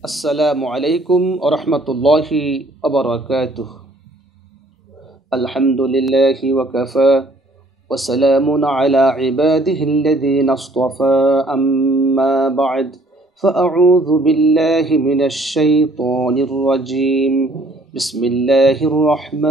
السلام عليكم ورحمة الله وبركاته. الحمد لله وكفى وسلام على عباده الذين اصطفى. أما بعد فأعوذ بالله من الشيطان الرجيم. بسم الله الرحمن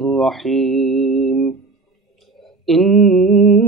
الرحيم. إنا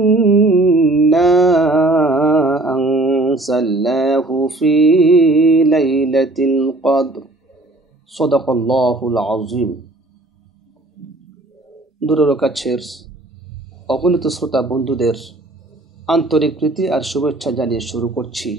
أنزلناه في ليلة القدر صدق الله العظيم দূরের কাছের অগণিত শ্রোতা বন্ধুদের আন্তরিক প্রীতি আর শুভেচ্ছা জানিয়ে শুরু করছি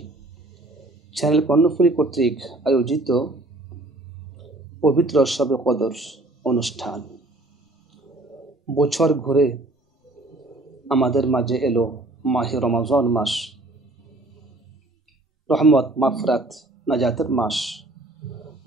চ্যানেল কর্ণফুলি কর্তৃক আয়োজিত পবিত্র সবে কদর অনুষ্ঠান বছর ঘুরে আমাদের মাঝে এলো মাহে রমাজন মাস রহমত, মাফরাত, নাজাতের মাস,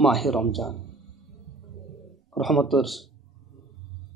মাহে রমজান। রহমতের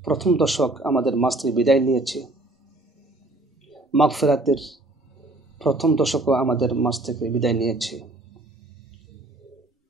প্রথম দশক আমাদের মাস থেকে বিদায় নিয়েছে। মাগফেরাতের প্রথম দশকও আমাদের মাস থেকে বিদায় নিয়েছে।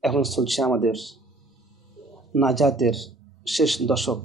এখন চলছে আমাদের নাজাতের শেষ দশক।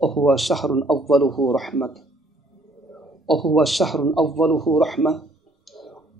অহুয়া শাহরুন আব্বালুহু রহমত। অহুয়া শাহরুন আব্বালুহু রহমা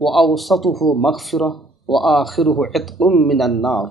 ও আউসাতুহু মাগফিরা ও আখিরুহু এতকুম মিনান্নার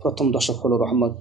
প্রথম দশক হলো রহমত,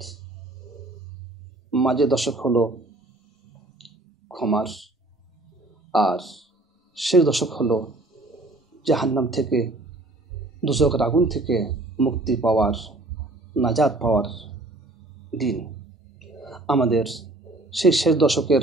মাঝে দশক হলো ক্ষমার, আর শেষ দশক হলো জাহান্নাম থেকে দুচকের আগুন থেকে মুক্তি পাওয়ার, নাজাদ পাওয়ার দিন। আমাদের সেই শেষ দশকের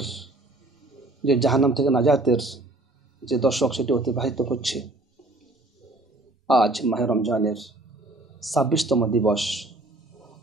যে জাহান্নাম থেকে নাজাতের যে দশক সেটি অতিবাহিত হচ্ছে আজ মাহে রমজানের ছাব্বিশতম দিবস।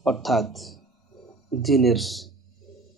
অর্থাৎ দিনের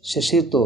শেষে তো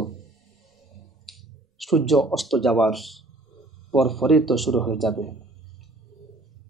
সূর্য অস্ত যাওয়ার পরপরই তো শুরু হয়ে যাবে।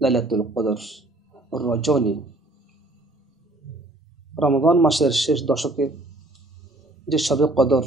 লাইলাতুল কদর, রজনী। রমজান মাসের শেষ দশকে যে সবে কদর,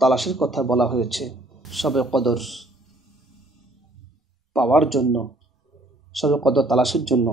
তালাশের কথা বলা হয়েছে, সবে কদর পাওয়ার জন্য, সবে কদর তালাশের জন্য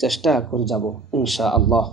চেষ্টা করে যাব ইনশা আল্লাহ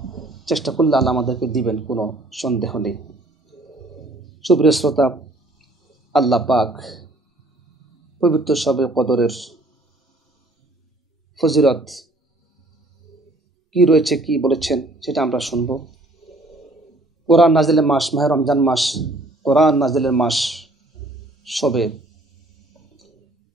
চেষ্টা করলে আল্লাহ আমাদেরকে দিবেন কোনো সন্দেহ নেই। সুপ্রিয় শ্রোতা, আল্লাহ পাক পবিত্র সবে কদরের ফজিরত কি রয়েছে, কি বলেছেন সেটা আমরা শুনব। কোরআন নাজিলের মাস, মাহে রমজান মাস, কোরআন নাজিলের মাস সবে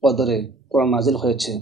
কদরে কোরআন নাজিল হয়েছে।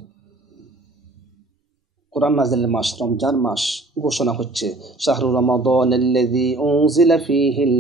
কোরআন নাজিলের মাস রমজান মাস ঘোষণা হচ্ছে, শাহরু রমাদন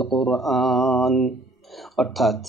কোরআন। অর্থাৎ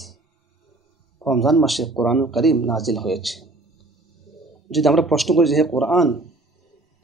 রমজান মাসে কোরআন করিম নাজিল হয়েছে। যদি আমরা প্রশ্ন করি যে, হে কোরআন,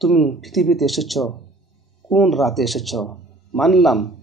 তুমি পৃথিবীতে এসেছ, কোন রাতে এসেছ? মানলাম,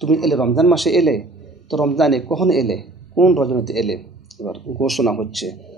তুমি এলে রমজান মাসে এলে, তো রমজানে কখন এলে? কোন রজনীতে এলে? এবার ঘোষণা হচ্ছে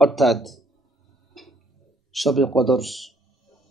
অর্থাৎ সবে কদর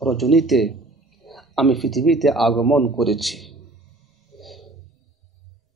রজনীতে আমি পৃথিবীতে আগমন করেছি।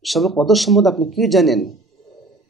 সবে কদর সম্বন্ধে আপনি কি জানেন?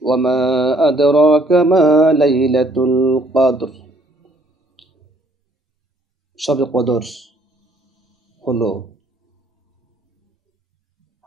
ওয়ামা আদরাকা মা লাইলাতুল কদর। সবে কদর হলো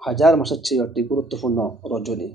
হাজার মাসের চেয়ে একটি গুরুত্বপূর্ণ রজনী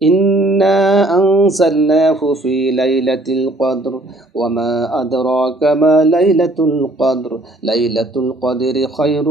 إنا أنزلناه في ليلة القدر وما أدراك ما ليلة القدر ليلة القدر خير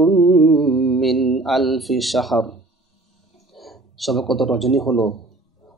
من ألف شهر সবে কদর রজনী হলো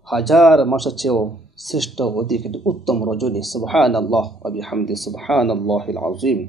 হাজার মাসের চেয়েও শ্রেষ্ঠ অধিক উত্তম রজনী সুবহান আল্লাহ আবি হামদি সুবহান আল্লাহ আজিম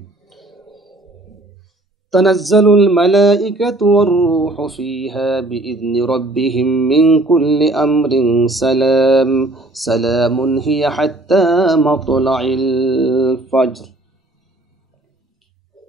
تنزل الملائكة والروح فيها بإذن ربهم من كل أمر سلام سلام هي حتى مطلع الفجر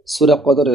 سورة قدر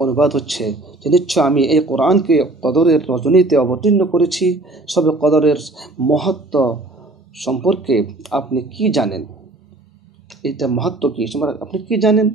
অনুবাদ হচ্ছে যে নিশ্চয় আমি এই কোরআনকে কদরের রজনীতে অবতীর্ণ করেছি সবে কদরের মহত্ব সম্পর্কে আপনি কি জানেন এটা মহত্ব কি আপনি কি জানেন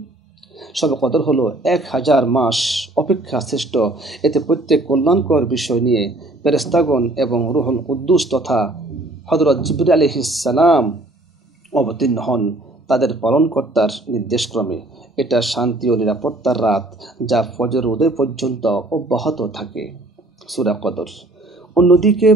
সবে কদর হলো এক হাজার মাস অপেক্ষা শ্রেষ্ঠ। এতে প্রত্যেক কল্যাণকর বিষয় নিয়ে পেরেস্তাগন এবং রুহুল কুদ্দুস তথা হজরত জিবর আলহিসাম অবতীর্ণ হন তাদের পালনকর্তার নির্দেশক্রমে। এটা শান্তি ও নিরাপত্তার রাত যা ফজর উদয় পর্যন্ত অব্যাহত থাকে। সুরা কদর। অন্যদিকে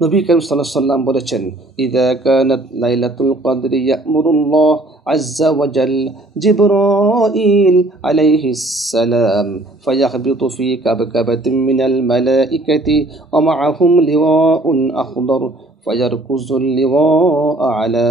নবী করিম সাল্লাহ সাল্লাম বলেছেন ইদা কানাত লাইলাতুল কদরি ইয়ামুরুল্লাহ আজ্জা ওয়াজাল জিবরাইল আলাইহিস সালাম ফায়াহবিতু ফি কাবকাবাতিন মিনাল মালাইকাতি ওয়া মাআহুম লিওয়াউন আখদার فيركز اللواء على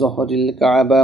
ظهر الكعبة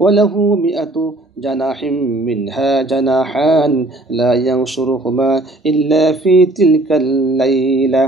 وله مئة جناح منها جناحان لا ينشرهما إلا في تلك الليلة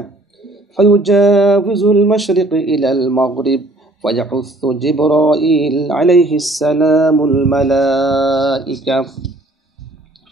فيجاوز المشرق إلى المغرب فيحث جبرائيل عليه السلام الملائكة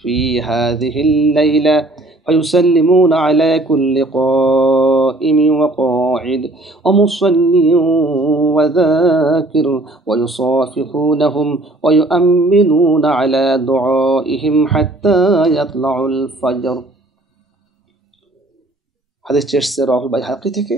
في هذه الليلة فيسلمون على كل قائم وقاعد ومصلي وذاكر ويصافحونهم ويؤمنون على دعائهم حتى يطلع الفجر. হাদিস এসছে রহুল বাই হাকি থেকে।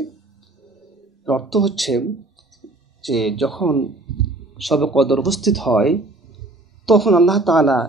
অর্থ হচ্ছে যে যখন সবে কদর উপস্থিত হয়, তখন আল্লাহ তালা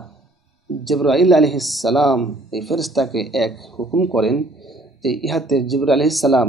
জিব্রাইল আলহিসাল্লাম এই ফেরিস্তাকে এক হুকুম করেন যে ইহাতে জিবর আলহিসাল্লাম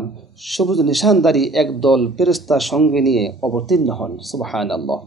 সবুজ নিশানদারি এক দল ফেরিস্তা সঙ্গে নিয়ে অবতীর্ণ হন সুবাহান আল্লাহ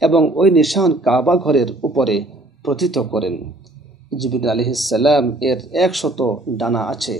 এবং ওই নিশান কাবা ঘরের উপরে প্রথিত করেন। জিবির আলহিসাল্লাম এর একশত ডানা আছে।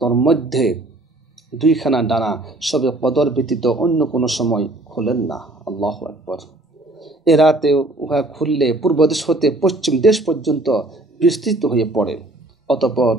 তোর মধ্যে দুইখানা ডানা সবে কদর ব্যতীত অন্য কোনো সময় খোলেন না। আল্লাহ একবার এ রাতে উহা খুললে পূর্ব দেশ হতে পশ্চিম দেশ পর্যন্ত বিস্তৃত হয়ে পড়ে। অতপর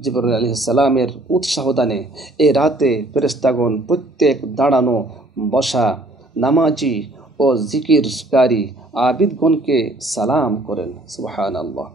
জিবর আলী সালামের উৎসাহদানে এ রাতে ফেরেস্তাগণ প্রত্যেক দাঁড়ানো, বসা, নামাজি ও জিকিরকারী আবিদগণকে সালাম করেন। সুবাহান আল্লাহ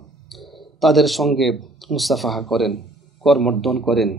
তাদের সঙ্গে মুস্তাফাহা করেন। করমর্দন করেন।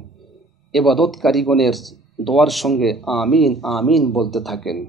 এবাদতকারীগণের দোয়ার সঙ্গে আমিন আমিন বলতে থাকেন।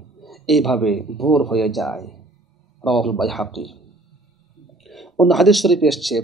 এইভাবে ভোর হয়ে যায়। রাহুল বাই হাফি অন্য হাদিস শরীফ এসছে,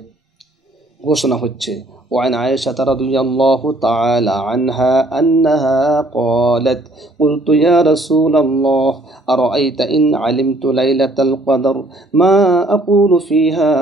ঘোষণা হচ্ছে وعن عائشة رضي الله تعالى عنها أنها قالت قلت يا رسول الله أرأيت إن علمت ليلة القدر ما أقول فيها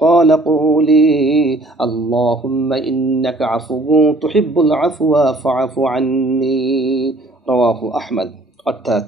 قال قولي اللهم إنك عفو تحب العفو فاعف عني رواه أحمد অর্থাৎ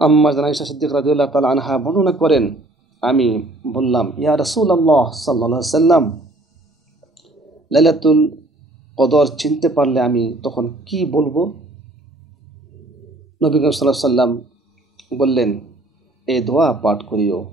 আম্মা জানাইশা সিদ্দিক রাজুল্লাহ তালা আনহা বর্ণনা করেন আমি বললাম ইয়া রসুল আল্লাহ সাল্লা সাল্লাম লাইলাতুল কদর চিনতে পারলে আমি তখন কি বলব? নবী সাল্লাহ সাল্লাম বললেন, এ দোয়া পাঠ করিও।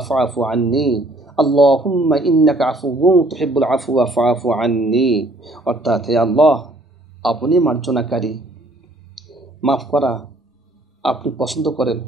ফাফু আন্নি। ফাফু আন্নি। অর্থাৎ আল্লাহ, আপনি মার্জনাকারী। মাফ করা আপনি পছন্দ করেন।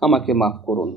আমাকে মাফ করুন।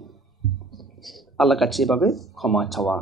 আল্লাহ কাছে এভাবে ক্ষমা চাওয়া।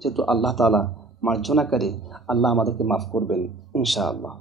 যেহেতু আল্লাহ তালা মার্জনাকারী আল্লাহ আমাদেরকে মাফ করবেন ইনশা আল্লাহ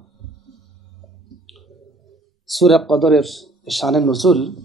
সুরা কদরের শানের নজরুল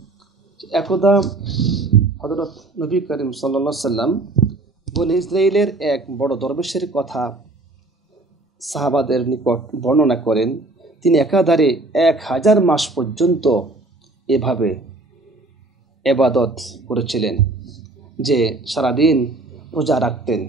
একদা হজরত নবী করিম সাল্লা সাল্লাম বন ইসরায়েলের এক বড় দরবেশের কথা সাহাবাদের নিকট বর্ণনা করেন। তিনি একাধারে এক হাজার মাস পর্যন্ত এভাবে এবাদত করেছিলেন। যে সারাদিন রোজা রাখতেন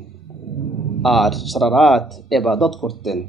আর সারা রাত এবাদত করতেন।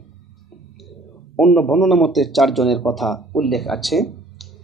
অন্য বর্ণনা মতে চারজনের কথা উল্লেখ আছে।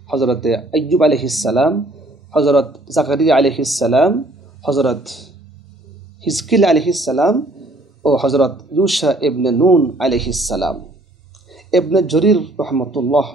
হজরতে আয়ুব আলহিসাল্লাম হজরত জাকারিয়া আলহিসাল্লাম হজরত হিজকিল আলহিসাল্লাম ও হজরত ইউসা ইবনে নুন আলহিসাল্লাম এবনে জরির রহমতুল্লাহ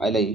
আলাই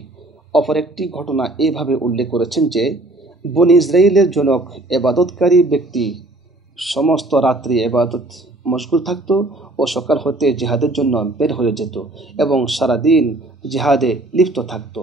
অপর একটি ঘটনা এইভাবে উল্লেখ করেছেন যে বন ইসরায়েলের জনক, এবাদতকারী ব্যক্তি। সমস্ত রাত্রি এবাদত মশগুল থাকত ও সকাল হতে জেহাদের জন্য বের হয়ে যেত এবং সারাদিন জিহাদে লিপ্ত থাকত।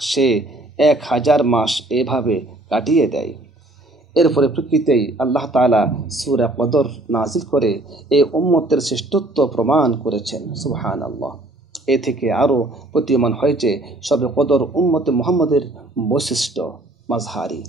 সে এক হাজার মাস এভাবে কাটিয়ে দেয়। এরপরে প্রকৃতেই আল্লাহ তালা সুরা কদর নাজিল করে এই উম্মতের শ্রেষ্ঠত্ব প্রমাণ করেছেন। সুহান আল্লাহ এ থেকে আরও প্রতীয়মান হয়েছে সবে কদর উম্মতে মোহাম্মদের বৈশিষ্ট্য মাজহারি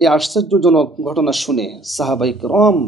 এই আশ্চর্যজনক ঘটনা শুনে সাহাবাইক রম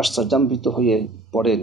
আশ্চর্যান্বিত হয়ে পড়েন।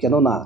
কেননা,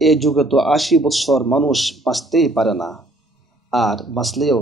এ যুগে তো আশি বৎসর মানুষ বাঁচতেই পারে না, আর বাঁচলেও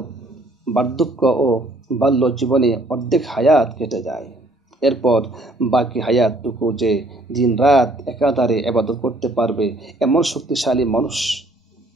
বার্ধক্য ও বাল্য জীবনে অর্ধেক হায়াত কেটে যায়। এরপর বাকি হায়াতটুকু যে দিন রাত একাধারে আবাদত করতে পারবে এমন শক্তিশালী মানুষ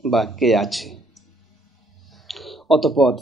বা কে আছে? অতপর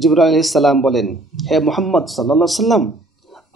জিবরা সালাম বলেন, হে মোহাম্মদ সাল্লা সাল্লাম,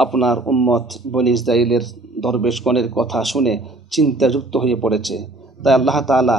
আপনার উম্মত বনি ইসরায়েলের দরবেশগণের কথা শুনে চিন্তাযুক্ত হয়ে পড়েছে। তাই আল্লাহ তালা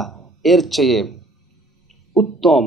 এর চেয়ে উত্তম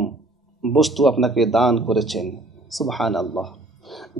বস্তু আপনাকে দান করেছেন। সুবহান আল্লাহ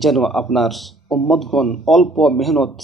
যেন আপনার উম্মতগণ অল্প মেহনত,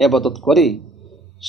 এবাদত করেই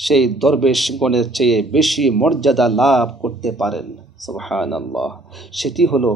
সেই দরবেশগণের চেয়ে বেশি মর্যাদা লাভ করতে পারেন। সুবহান আল্লাহ সেটি হলো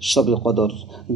সবে কদর,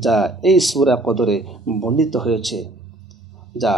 যা এই সুরা কদরে বর্ণিত হয়েছে, যা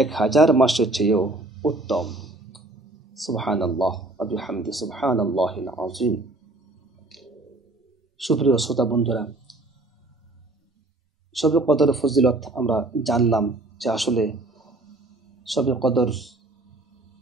এক হাজার মাসের চেয়েও উত্তম। সুবহান আল্লাহ সুবহান আজিম সুপ্রিয় শ্রোতা বন্ধুরা, সবে কদর ফজিলত আমরা জানলাম যে আসলে সবে কদর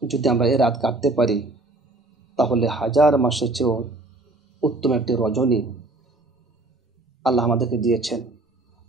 যদি আমরা এ রাত কাটতে পারি, তাহলে হাজার মাসের চেয়েও উত্তম একটি রজনী আল্লাহ আমাদেরকে দিয়েছেন।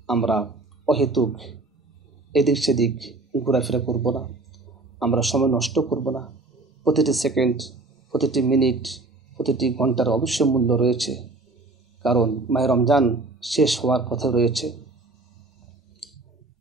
আমরা অহেতুক, এদিক সেদিক ঘোরাফেরা করব না। আমরা সময় নষ্ট করব না। প্রতিটি সেকেন্ড, প্রতিটি মিনিট, প্রতিটি ঘণ্টার অবশ্য মূল্য রয়েছে। কারণ মায়ের রমজান শেষ হওয়ার পথে রয়েছে।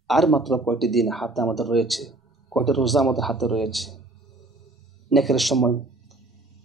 আর মাত্র কয়টি দিন হাতে আমাদের রয়েছে? কয়টি রোজা আমাদের হাতে রয়েছে? নেকের সময়,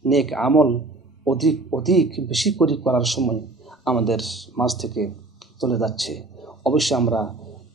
নেক আমল অধিক অধিক বেশি করে করার সময় আমাদের মাঝ থেকে চলে যাচ্ছে। অবশ্যই আমরা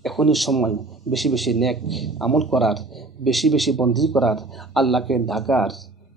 এখনই সময় বেশি বেশি নেক আমল করার, বেশি বেশি বন্দি করার, আল্লাহকে ডাকার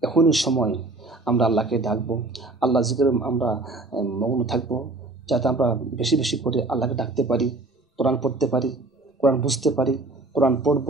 এখনই সময় আমরা আল্লাহকে ডাকবো। আল্লাহ জিকের আমরা মগ্ন থাকব যাতে আমরা বেশি বেশি করে আল্লাহকে ডাকতে পারি, কোরআন পড়তে পারি, কোরআন বুঝতে পারি, কোরআন পড়ব,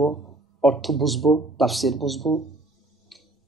অর্থ বুঝব, তাফসির বুঝব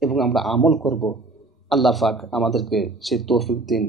এবং আমরা আমল করব। আল্লাহ পাক আমাদেরকে সেই তৌফিক দিন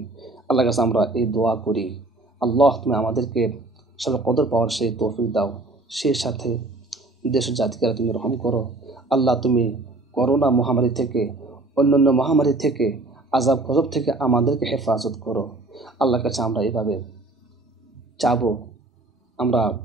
আল্লাহ কাছে আমরা এই দোয়া করি। আল্লাহ, তুমি আমাদেরকে সব কদর পাওয়ার সেই তৌফিক দাও। সেই সাথে দেশ জাতিকে তুমি রহম করো। আল্লাহ, তুমি করোনা মহামারী থেকে, অন্যান্য মহামারী থেকে আজাব গজব থেকে আমাদেরকে হেফাজত করো। আল্লাহর কাছে আমরা এভাবে চাবো। আমরা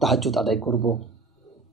তাহাজুদ আদায় করব।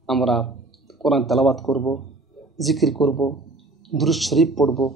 আমরা কোরআন তেলাবাত করব, জিকির করব দুরুজ শরীফ পড়ব।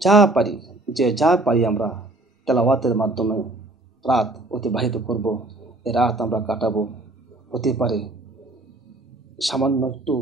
যা পারি, যে যা পারি আমরা তেলাওয়াতের মাধ্যমে রাত অতিবাহিত করব, এ রাত আমরা কাটাবো। হতে পারে সামান্য একটু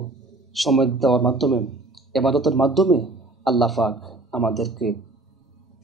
সময় দেওয়ার মাধ্যমে, এবাদতের মাধ্যমে আল্লাহ আমাদেরকে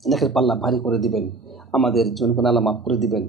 নেখের পাল্লা ভারী করে দিবেন, আমাদের জীবনকে আল্লাহ মাফ করে দিবেন।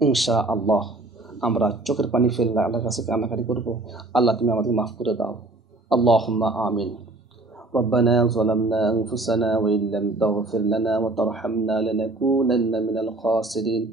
ইনশা আল্লাহ আমরা চোখের পানি ফেললে আল্লাহর কাছে কান্নাকাটি করব। আল্লাহ তুমি আমাদের মাফ করে দাও। আল্লাহ আমিন। ربنا ظلمنا أنفسنا وإن لم تغفر لنا وترحمنا لنكونن من الخاسرين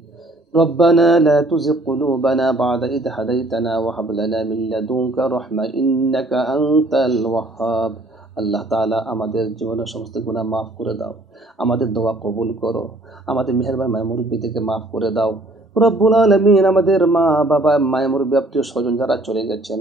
ربنا لا تزغ قلوبنا بعد إذ هديتنا وهب لنا من لدنك رحمة إنك أنت الوهاب আল্লাহ তালা আমাদের জীবনের সমস্ত গুণা মাফ করে দাও আমাদের দোয়া কবুল করো আমাদের মেহরবান মায় মুরব্বীদেরকে মাফ করে দাও রব্বুল আলমিন আমাদের মা বাবা মায় মুরব্বী আত্মীয় স্বজন যারা চলে গেছেন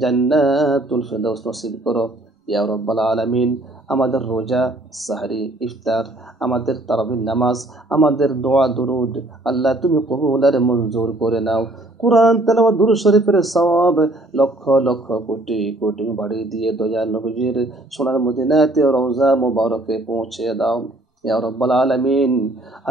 জান্নাতুল ফেরদাউস নসিব করো ইয়া রব্বাল আলমিন, আমাদের রোজা, সাহারি, ইফতার, আমাদের তারাবিন নামাজ, আমাদের দোয়া, দুরুদ, আল্লাহ তুমি কবুলার মঞ্জুর করে নাও। কোরআন তেলাওয়া দুরু শরীফের সওয়াব লক্ষ লক্ষ কোটি কোটি বাড়ি দিয়ে দয়া নবীর সোনার মদিনাতে রওজা মোবারকে পৌঁছে দাও। ইয়া রব্বাল আলমিন,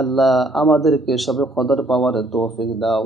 আল্লাহ আমাদেরকে সবে কদর পাওয়ার তৌফিক দাও।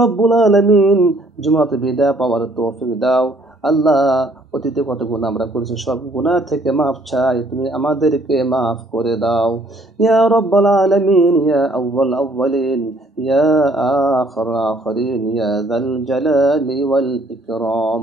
রব্বুল আলমিন, জুমাতে বিদা পাওয়ার তৌফিক দাও। আল্লাহ, অতীতে কত গুণ আমরা করেছি, সব গুণা থেকে মাফ চাই, তুমি আমাদেরকে মাফ করে দাও। ইয়া রব্বাল আলামিন, ইয়া আউয়াল আউয়ালিন, ইয়া আখির আখিরিন, ইয়া যাল জালালি ওয়াল ইকরাম।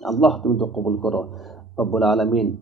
আল্লাহ, তুমি তো কবুল করো। রব্বুল আলামিন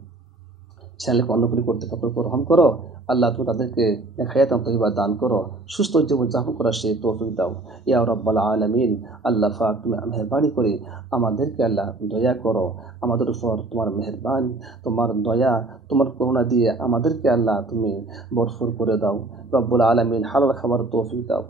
চ্যানেলকে অন্নপরি করতে কাপড় রহম করো। আল্লাহ তুমি তাদেরকে খায়াতাম তহিবা দান করো, সুস্থ জীবনযাপন করার সে তৌফিক দাও। ইয়া রব্বাল আলমিন, আল্লাহ ফাক তুমি মেহরবানি করে আমাদেরকে আল্লাহ দয়া করো। আমাদের উপর তোমার মেহরবান, তোমার দয়া, তোমার করুণা দিয়ে আমাদেরকে আল্লাহ তুমি বরফুর করে দাও। রব্বুল আলমিন হালাল খাবার তৌফিক দাও।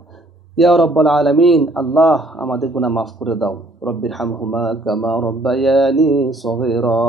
ইয়া রব্বাল আলমিন আল্লাহ আমাদের গুনাহ মাফ করে দাও রব্বির হামহুমা কামা রব্বায়ানি সগীরা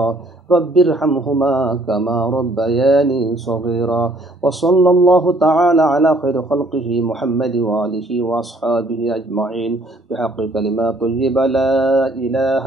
রব্বির হামহুমা কামা রব্বায়ানি সগীরা وصلى الله تعالى على خير خلقه محمد وآله وأصحابه أجمعين بحق كلمات طيب لا إله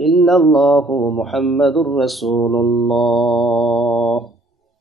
إلا الله محمد رسول الله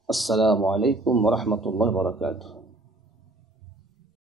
السلام عليكم ورحمة الله وبركاته